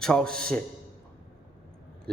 68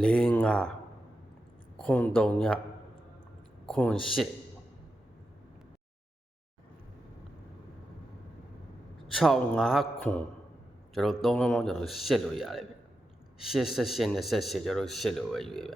45ခွန်3ညခွန်8 65ခွန်ကျွန်တော်သုံးလုံးပေါင်းကျွန်တော်ရှစ်လို့ရတယ်ဗျ88 28ကျွန်တော်ရှစ်လို့ပဲယူရဗျ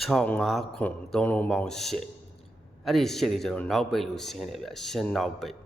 65ခွန်သုံးလုံးပေါင်းရှစ်အဲ့ဒီရှစ်တွေကျွန်တော်နောက်ပိတ်လို့ဆင်းတယ်ဗျရှစ်နောက်ပိတ်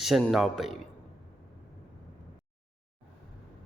ရှစ်နောက်ပိတ်ဗျ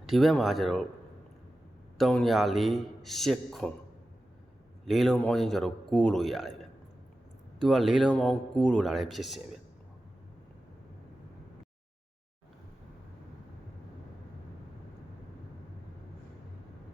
ဒီဘက်မှာကျွန်တော်3ညာလေး8ခွန်လေးလုံးပေါင်းချင်းကျွန်တော်ကူးလို့ရတယ်ဗျသူကလေးလုံးပေါင်းကူးလို့လာတဲ့ဖြစ်စဉ်ဗျ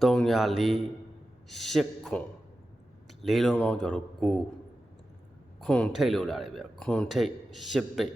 3ညာလေး8ခွန်လေးလုံးပေါင်းကျွန်တော်ကူးခွန်ထိတ်လို့လာတယ်ဗျခွန်ထိတ်8ပိတ်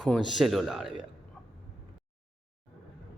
ခွန်8လို့လာတယ်ဗျ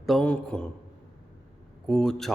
3ခွန်9 6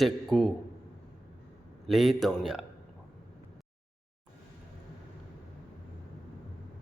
တက်ကူလေးတုံည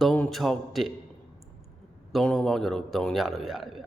361သုံးလုံးပေါင်းကျွန်တော်တုံညလို့ရတယ်ဗျ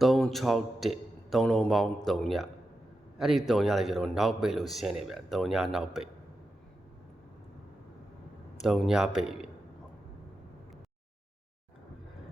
361သုံးလုံးပေါင်းတုံည အဲ့ဒီတုံညလေးကျွန်တော်နောက်ပိတ်လို့ရှင်းနေဗျတုံညနောက်ပိတ်တုံညပိတ်ပြီ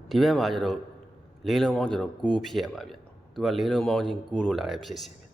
ဒီဘက်မှာကျတော့လေးလုံးပေါင်းကျတော့ကူးဖြစ်ရမှာဗျသူကလေးလုံးပေါင်းချင်းကူးလို့လာတဲ့ဖြစ်စဉ်ဗျ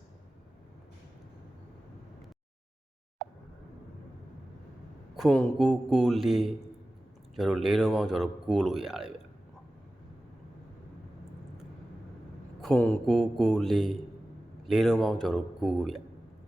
ခွန်ကူကူလေးကျတော့လေးလုံးပေါင်းကျတော့ကူးလို့ရတယ်ဗျခွန်ကူကူလေး လေးလုံးပေါင်းကျတော့ကူးဗျ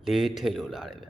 လေးထိတ်လို့လာတယ်ဗျ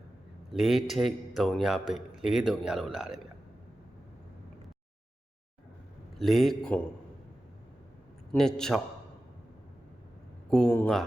လေးထိတ်၃ညပိတ်လေး၃ညလို့လာတယ်ဗျလေးခွန်နှစ်6ကိုငါ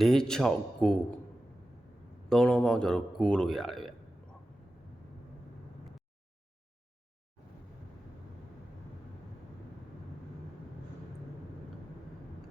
လေး6ကိုသုံးလုံးပေါင်းကျွန်တော်တို့ကိုးလို့ရတယ်ဗျ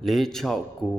လေး6ကို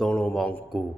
သုံးလုံးပေါင်းကို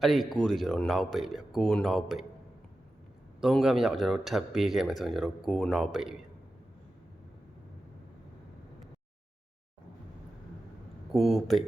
အဲ့ဒီကိုတွေကျွန်တော်နောက်ပိတ်ဗျကိုနောက်ပိတ်သုံးကပ်မြောက်ကျွန်တော်ထပ်ပေးခဲ့မယ်ဆိုရင်ကျွန်တော်ကိုးနောက်ပိတ်ပြီကိုးပိတ်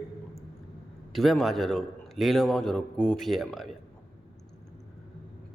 ဒီဘက်မှာကျွန်တော်လေးလုံးပေါင်းကျွန်တော်ကိုးဖြစ်ရမှာဗျ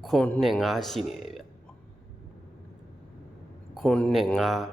ခွန်းနှစ်ငါးရှိနေတယ်ဗျခွန်းနှစ်ငါး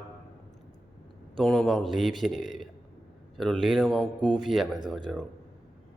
သုံးလုံးပေါင်း၄ဖြစ်နေတယ်ဗျ ကျွန်တော်လေးလုံးပေါင်းကိုးဖြစ်ရမယ်ဆိုတော့ကျွန်တော်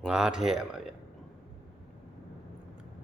ငါးထည့်ရမှာဗျ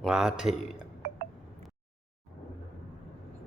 ငါးထည့်ဗျ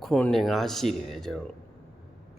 ခွန်းနဲ့ငါးရှိနေတယ်ကျွန်တော်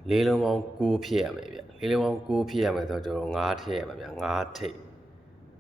လေးလုံးပေါင်း9ဖြစ်ရမယ်ဗျလေးလုံးပေါင်း9ဖြစ်ရမယ်ဆိုတော့ကျွန်တော်9ထည့်ရမှာဗျ9ထိပ်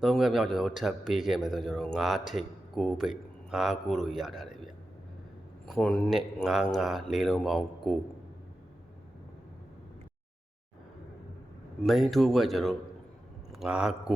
သုံးခက်မြောက်ကျွန်တော်ထပ်ပေးခဲ့မယ်ဆိုတော့ကျွန်တော်9ထိပ်9ပိတ်9 9လို့ရတာတယ်ဗျခွန်းနဲ့9 9လေးလုံးပေါင်း9 မိန်ထိုးဘက်ကျွန်တော်9 9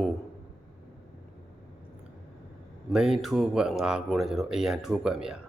မိန်ထိုးဘက်9 9နဲ့ကျွန်တော်အရန်ထိုးဘက်များ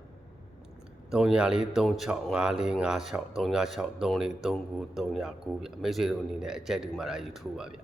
3ညာလေး36 5456 356 34 39 39ဗျမိတ်ဆွေတို့အနေနဲ့အကြိုက်တူမှာဒါယူထိုးပါဗျ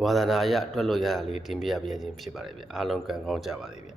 ဝါဒနာအရတွက်လို့ရတာလေးတင်ပြပြခြင်းဖြစ်ပါတယ်ဗျအားလုံးကံကောင်းကြပါစေဗျ